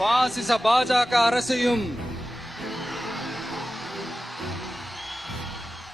பாசிச பாஜக அரசையும்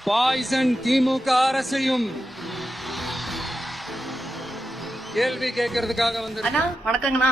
பாய்சன் திமுக அரசையும் கேள்வி கேட்கறதுக்காக வந்து அண்ணா வணக்கங்கண்ணா.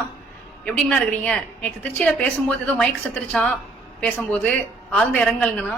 எப்படிங்கண்ணா இருக்கிறீங்க? நேற்று திருச்சியில பேசும்போது ஏதோ மைக் செத்துருச்சான் பேசும்போது ஆழ்ந்த இறங்கலுங்கண்ணா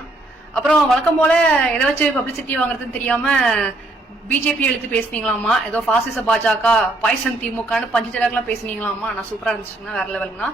அப்புறம் வழக்கம் போல எதை வச்சு பப்ளிசிட்டி வாங்குறதுன்னு தெரியாம பிஜேபி எழுத்து பேசுனீங்களாமா ஏதோ பாசிச பாஜக பாய்சன் திமுகன்னு பஞ்சஜலக்கெல்லாம் பேசுனீங்களாமா நான் சூப்பரா இருந்துச்சுன்னா வேற லெவலுங்கண்ணா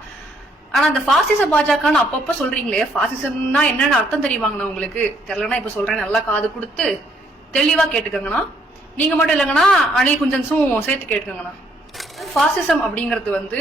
ஆனா அந்த பாசிச பாஜகன்னு அப்பப்ப சொல்றீங்களே பாசிசம்னா என்னன்னு அர்த்தம் தெரியுமாங்கண்ணா உங்களுக்கு? தெரியலன்னா இப்ப சொல்றேன் நல்லா காது கொடுத்து தெளிவா கேட்டுக்கங்கண்ணா. நீங்க மட்டும் இல்லைங்கண்ணா அனில் குஞ்சன்ஸும் சேர்த்து கேட்டுக்கங்கண்ணா. பாசிசம் அப்படிங்கிறது வந்து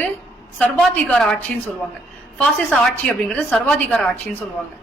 சர்வாதிகார ஆட்சின்னு சொல்லுவாங்க. பாசிச ஆட்சி அப்படிங்கிறது சர்வாதிகார ஆட்சின்னு சொல்லுவாங்க.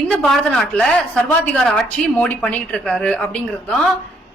இந்த பாரத நாட்டுல சர்வாதிகார ஆட்சி மோடி பண்ணிக்கிட்டு இருக்காரு அப்படிங்கிறது தான்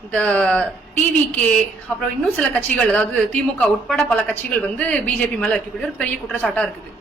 இந்த டிவிகே அப்புறம் இன்னும் சில கட்சிகள் அதாவது திமுக உட்பட பல கட்சிகள் வந்து பிஜேபி மேல வைக்கக்கூடிய ஒரு பெரிய குற்றச்சாட்டா இருக்குது.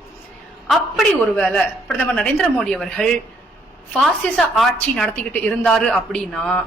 அப்படி ஒருவேளை பிரதமர் நரேந்திர மோடி அவர்கள் பாசிச ஆட்சி நடத்திக்கிட்டு இருந்தாரு அப்படின்னா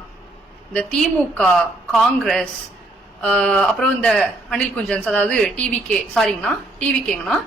இந்த திமுக காங்கிரஸ் அப்புறம் இந்த அனில் குஞ்சன்ஸ் அதாவது டிவிகே சாரிங்கண்ணா டிவிகேங்கண்ணா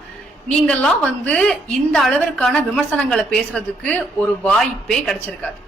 நீங்கெல்லாம் வந்து இந்த அளவிற்கான விமர்சனங்களை பேசுறதுக்கு ஒரு வாய்ப்பே கிடைச்சிருக்காது.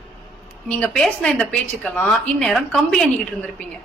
நீங்க பேசின இந்த பேச்சுக்கெல்லாம் இந்நேரம் கம்பி எண்ணிக்கிட்டு இருந்திருப்பீங்க.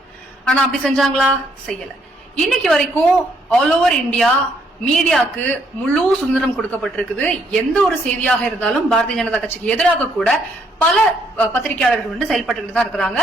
ஆனா அப்படி செஞ்சாங்களா? செய்யல. இன்னைக்கு வரைக்கும் ஆல் ஓவர் இந்தியா மீடியாக்கு முழு சுதந்திரம் கொடுக்கப்பட்டிருக்குது. எந்த ஒரு செய்தியாக இருந்தாலும் பாரதிய ஜனதா கட்சிக்கு எதிராக கூட பல பத்திரிகையாளர்கள் வந்து செயல்பட்டு தான் இருக்கிறாங்க.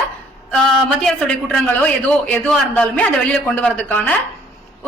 மத்திய அரசுடைய குற்றங்களோ ஏதோ எதுவா இருந்தாலுமே அதை வெளியில கொண்டு வரதுக்கான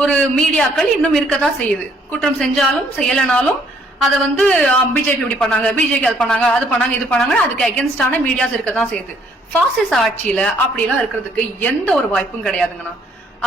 ஒரு மீடியாக்கள் இன்னும் இருக்கதான் செய்யுது. குற்றம் செஞ்சாலும் செய்யலனாலும் அதை வந்து பிஜேபி இப்படி பண்ணாங்க பிஜேபி அது பண்ணாங்க அது பண்ணாங்க இது பண்ணாங்க அதுக்கு அகேன்ஸ்டான மீடியாஸ் இருக்கதான் செய்யுது. ஃபாசிஸ் ஆட்சியில அப்படிலாம் இருக்கிறதுக்கு எந்த ஒரு வாய்ப்பும் கிடையாதுங்கண்ணா.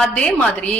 அதே மாதிரி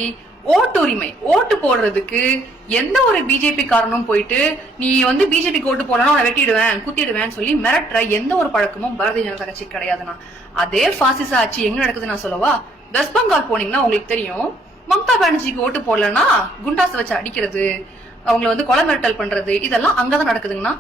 ஓட்டுரிமை. ஓட்டு போடுறதுக்கு எந்த ஒரு பிஜேபி காரணம் போயிட்டு நீ வந்து பிஜேபிக்கு ஓட்டு போடணும் அவனை வெட்டிடுவேன் குத்திடுவேன் சொல்லி மிரட்டுற எந்த ஒரு பழக்கமும் பாரதிய ஜனதா கட்சி கிடையாதுண்ணா அதே பாசிச ஆட்சி எங்க நடக்குது நான் சொல்லவா? வெஸ்ட் பெங்கால் போனீங்கன்னா உங்களுக்கு தெரியும். மம்தா பானர்ஜிக்கு ஓட்டு போடலன்னா குண்டாஸ் வச்சு அடிக்கிறது அவங்கள வந்து கொலை மிரட்டல் பண்றது இதெல்லாம் அங்கதான் நடக்குதுங்கண்ணா.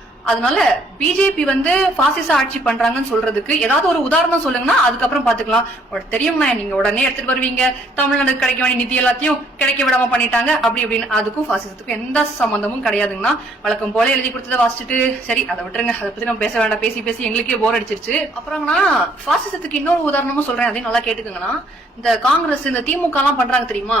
அதனால பிஜேபி வந்து பாசிச ஆட்சி பண்றாங்கன்னு சொல்றதுக்கு ஏதாவது ஒரு உதாரணம் சொல்லுங்கன்னா அதுக்கப்புறம் பாத்துக்கலாம். தெரியும்னா நீங்க உடனே எடுத்துட்டு வருவீங்க. தமிழ்நாடு கிடைக்க வேண்டிய நிதி எல்லாத்தையும் கிடைக்க விடாம பண்ணிட்டாங்க. அப்படி அப்படின்னு அதுக்கும் பாசிசத்துக்கும் எந்த சம்பந்தமும் கிடையாதுங்கண்ணா. வழக்கம் போல எழுதி கொடுத்ததை வாசிச்சுட்டு சரி அதை விட்டுருங்க. அதை பத்தி நம்ம பேச வேண்டாம். பேசி பேசி எங்களுக்கே போர் அடிச்சிருச்சு. அப்புறம்னா பாசிசத்துக்கு இன்னொரு உதாரணமும் சொல்றேன். அதையும் நல்லா கேட்டுக்கோங்கண்ணா. இந்த காங்கிரஸ் இந்த திமுக எல்லாம் பண்றாங்க தெரியுமா?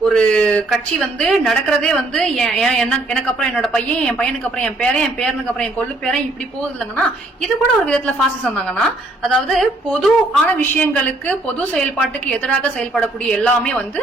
ஒரு கட்சி வந்து நடக்கிறதே வந்து என் எனக்கு அப்புறம் என்னோட பையன் என் பையனுக்கு அப்புறம் என் பேரன் என் பேரனுக்கு அப்புறம் என் கொள்ளு பேரன் இப்படி போகுது இல்லைங்கன்னா இது கூட ஒரு விதத்துல பாசிசம் தாங்கன்னா அதாவது பொதுவான விஷயங்களுக்கு பொது செயல்பாட்டுக்கு எதிராக செயல்படக்கூடிய எல்லாமே வந்து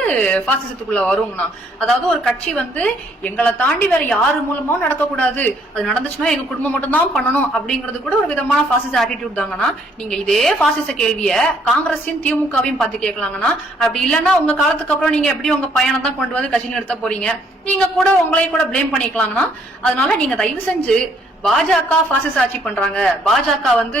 பாசிசத்துக்குள்ள வருங்கண்ணா. அதாவது ஒரு கட்சி வந்து எங்களை தாண்டி வேற யாரு மூலமும் நடக்கக்கூடாது. அது நடந்துச்சுன்னா எங்க குடும்பம் மட்டும் தான் பண்ணணும் அப்படிங்கிறது கூட ஒரு விதமான பாசிச ஆட்டிடியூட் தாங்கன்னா நீங்க இதே பாசிச கேள்விய காங்கிரஸையும் திமுகவையும் பார்த்து கேட்கலாங்கன்னா அப்படி இல்லைன்னா உங்க காலத்துக்கு அப்புறம் நீங்க எப்படி உங்க பையனை தான் கொண்டு வந்து கட்சி நிறுத்த போறீங்க. நீங்க கூட உங்களையும் கூட ப்ளேம் பண்ணிக்கலாங்கன்னா அதனால நீங்க தயவு செஞ்சு பாஜக பாசிச ஆட்சி பண்றாங்க. பாஜக வந்து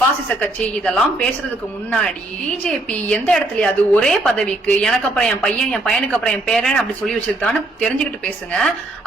பாசிச கட்சி இதெல்லாம் பேசுறதுக்கு முன்னாடி பிஜேபி எந்த இடத்துலயாவது ஒரே பதவிக்கு எனக்கு அப்புறம் என் பையன் என் பையனுக்கு அப்புறம் என் பேரன் அப்படி சொல்லி வச்சிருக்கான்னு தெரிஞ்சுக்கிட்டு பேசுங்க.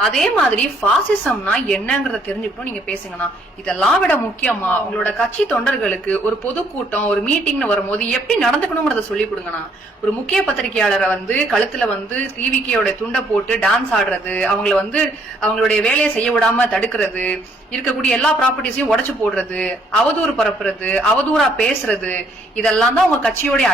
அதே மாதிரி பாசிசம்னா என்னங்கறத தெரிஞ்சுக்கிட்டும் நீங்க பேசுங்கண்ணா. இதெல்லாம் விட முக்கியமா உங்களோட கட்சி தொண்டர்களுக்கு ஒரு பொதுக்கூட்டம் ஒரு மீட்டிங்னு வரும்போது எப்படி நடந்துக்கணுங்கிறத சொல்லி கொடுங்கண்ணா. ஒரு முக்கிய பத்திரிகையாளரை வந்து கழுத்துல வந்து டிவிக்கையோட துண்டை போட்டு டான்ஸ் ஆடுறது அவங்கள வந்து அவங்களுடைய வேலையை செய்ய விடாம தடுக்கிறது இருக்கக்கூடிய எல்லா ப்ராப்பர்ட்டிஸையும் உடச்சு போடுறது அவதூறு பரப்புறது அவதூறா பேசுறது இதெல்லாம் தான் உங்க கட்சியோட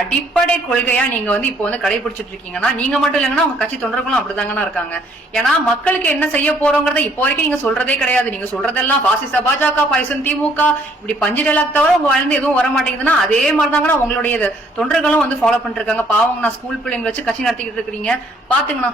அடிப்படை கொள்கையா நீங்க வந்து இப்போ வந்து கடைபிடிச்சிட்டு இருக்கீங்கன்னா நீங்க மட்டும் இல்லைங்கன்னா உங்க கட்சி தொண்டர்களும் அப்படிதாங்கண்ணா இருக்காங்க. ஏன்னா மக்களுக்கு என்ன செய்ய போறோங்கிறத இப்போ வரைக்கும் நீங்க சொல்றதே கிடையாது. நீங்க சொல்றதெல்லாம் பாசிச பாஜக பாயசன் திமுக இப்படி பஞ்சு டைலாக் தவிர உங்க வாழ்ந்து எதுவும் வர மாட்டேங்குதுன்னா அதே மாதிரி தாங்கண்ணா உங்களுடைய தொண்டர்களும் வந்து ஃபாலோ பண்ணிருக்காங்க இருக்காங்க. பாவங்க நான் ஸ்கூல் பிள்ளைங்க வச்சு கட்சி நடத்திக்கிட்டு இருக்கிறீங்க. பாத்துங்கண்ணா.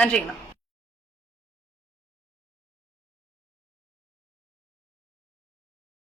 நன்றிங்கண்ணா.